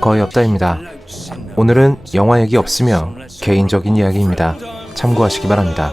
거의 없다입니다. 오늘은 영화 얘기 없으며 개인적인 이야기입니다. 참고하시기 바랍니다.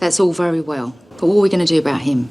That's all very well. But what are we going to do about him?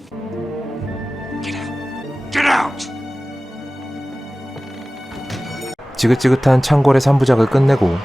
지긋지긋한 창궐의 3부작을 끝내고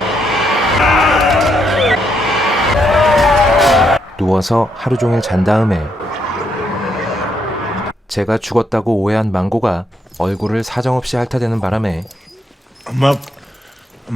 누워서 하루 종일 잔 다음에 제가 죽었다고 오해한 망고가 얼굴을 사정없이 핥아대는 바람에. I'm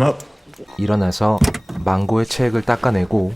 up. 일어나서 망고의 체액을 닦아내고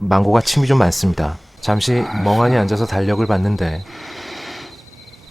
망고가 침이 좀 많습니다. 잠시 멍하니 앉아서 달력을 봤는데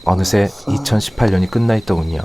어느새 2018년이 끝나 있더군요.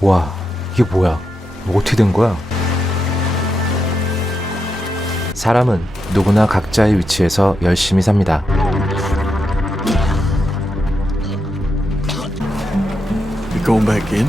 와 이게 뭐야? 뭐 어떻게 된 거야? 사람은 누구나 각자의 위치에서 열심히 삽니다. You going back in?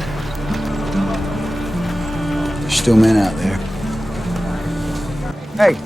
There's still men out there. Hey,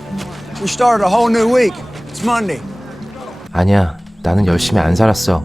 we started a whole new week. It's Monday. 아니야, 나는 열심히 안 살았어.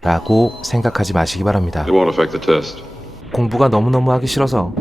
라고 생각하지 마시기 바랍니다. It won't affect the test. 공부가 너무너무 하기 싫어서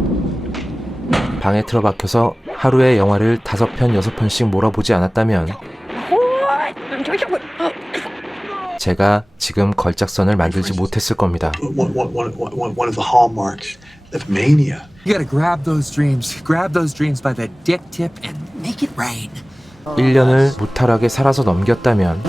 방에 틀어박혀서 하루에 영화를 다섯 편, 여섯 편씩 몰아보지 않았다면 제가 지금 걸작선을 만들지 못했을 겁니다. One, one, one, one, one of the hallmarks of mania. You gotta grab those dreams, grab those dreams by the dick tip and make it rain. 1년을 무탈하게 살아서 넘겼다면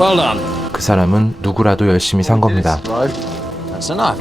그 사람은 누구라도 열심히 산 겁니다. That's enough.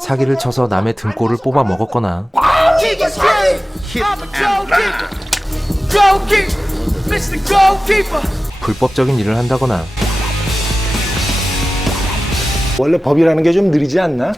사기를 쳐서 남의 등골을 뽑아 먹었거나 불법적인 일을 한다거나 원래 법이라는 게 좀 느리지 않나?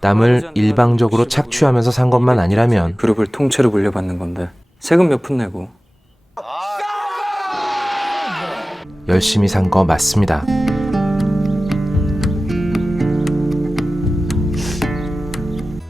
남을 일방적으로 착취하면서 산 것만 아니라면 그룹을 통째로 물려받는 건데 세금 몇 푼 내고. 열심히 산 거 맞습니다.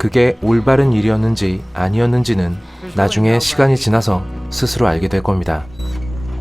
그게 올바른 일이었는지 아니었는지는 나중에 시간이 지나서 스스로 알게 될 겁니다.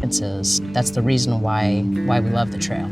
experiences. That's the reason why why we love the trail.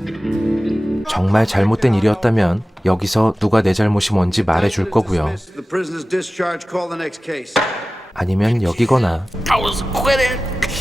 정말 잘못된 일이었다면 여기서 누가 내 잘못이 뭔지 말해줄 거고요. The prisoner's discharge. Call the next case. 아니면 여기거나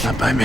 Not by me.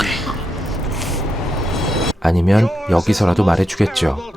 아니면 여기서라도 말해주겠죠.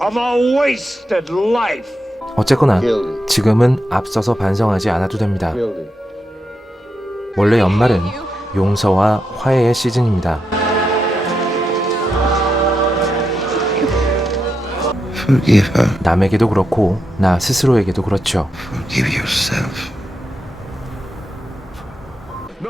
Of a wasted life. 어쨌거나 지금은 앞서서 반성하지 않아도 됩니다. 원래 연말은 용서와 화해의 시즌입니다. Forgive her. 남에게도 그렇고 나 스스로에게도 그렇죠. Forgive yourself.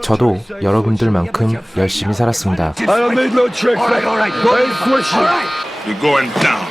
저도 여러분들만큼 열심히 살았습니다. I don't need no tricks. All right, all right. Go ahead, push You're going down.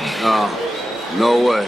No way.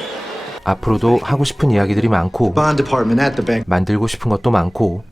앞으로도 하고 싶은 이야기들이 많고 Bond department at the bank. 만들고 싶은 것도 많고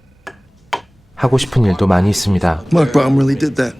하고 싶은 일도 많이 있습니다. Mark Baum really did that.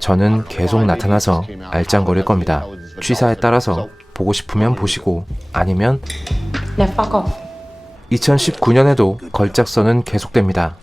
저는 계속 나타나서 알짱거릴 겁니다. 취사에 따라서 보고 싶으면 보시고 아니면 2019년에도 걸작선은 계속됩니다.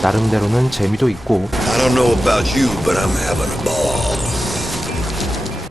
나름대로는 재미도 있고 I don't know about you, but I'm having a ball.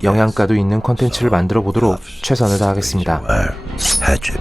영양가도 있는 콘텐츠를 만들어 보도록 최선을 다하겠습니다. Wire, hatchet,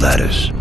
lattice,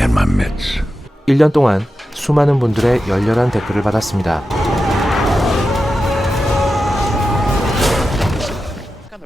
and my mitts. 1년 동안 수많은 분들의 열렬한 댓글을 받았습니다.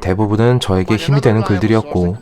대부분은 저에게 힘이 되는 글들이었고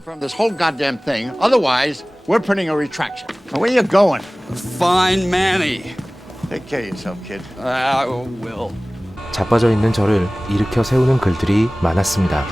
자빠져 있는 저를 일으켜 세우는 글들이 많았습니다.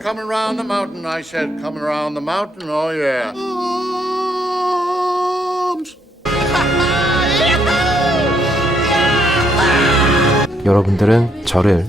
Coming around the mountain, I said. Coming around the mountain. Oh yeah. 여러분들은 저를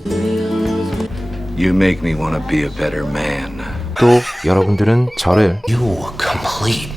You make me want to be a better man. 또 여러분들은 저를 You complete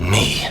me.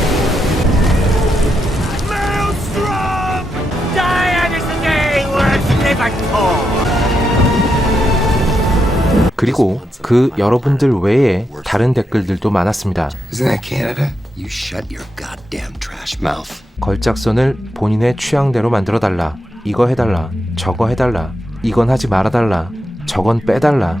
그리고 그 여러분들 외에 다른 댓글들도 많았습니다. Isn't that Canada? You shut your goddamn trash mouth. 걸작선을 본인의 취향대로 만들어 달라. 이거 해달라. 저거 해달라. 이건 하지 말아달라. 저건 빼달라.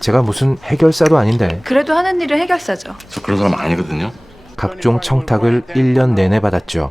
제가 무슨 해결사도 아닌데 그래도 하는 일은 해결사죠. 저 그런 사람 아니거든요. 각종 청탁을 1년 내내 받았죠.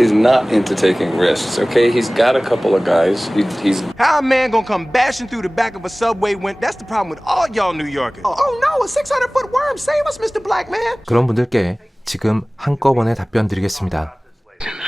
He's not into taking risks, okay? He's got a couple of guys. He, he's How a man gonna come bashing through the back of a subway when that's the problem with all y'all New Yorkers. Oh, no, a 600 foot worm. Save us, Mr. Black Man. 그런 분들께 지금 한꺼번에 답변 드리겠습니다.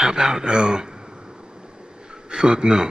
How about uh, fuck no.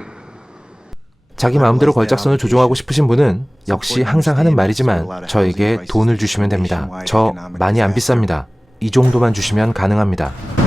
자기 마음대로 걸작선을 조종하고 싶으신 분은 역시 항상 하는 말이지만 저에게 돈을 주시면 됩니다. 저 많이 안 비쌉니다. 이 정도만 주시면 가능합니다.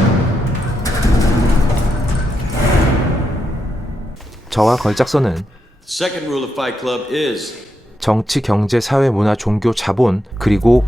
저와 걸작선은 second rule of Fight Club is 정치, 경제, 사회, 문화, 종교, 자본 그리고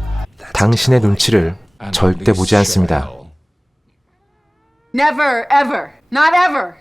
당신의 눈치를 절대 보지 않습니다. Never, ever, not ever.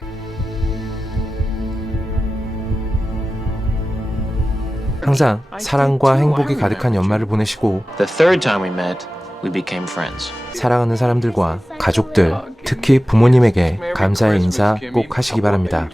항상 사랑과 행복이 가득한 연말을 보내시고 The third time we met, we became friends. 사랑하는 사람들과 가족들, 특히 부모님에게 감사의 인사 꼭 하시기 바랍니다.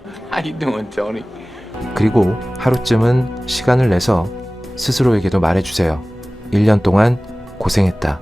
그리고 하루쯤은 시간을 내서 스스로에게도 말해주세요. 1년 동안 고생했다.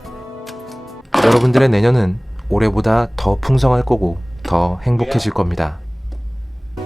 여러분들의 내년은 올해보다 더 풍성할 거고 더 행복해질 겁니다.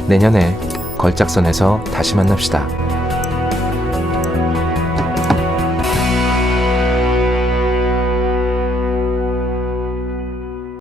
내년에 걸작선에서 다시 만납시다.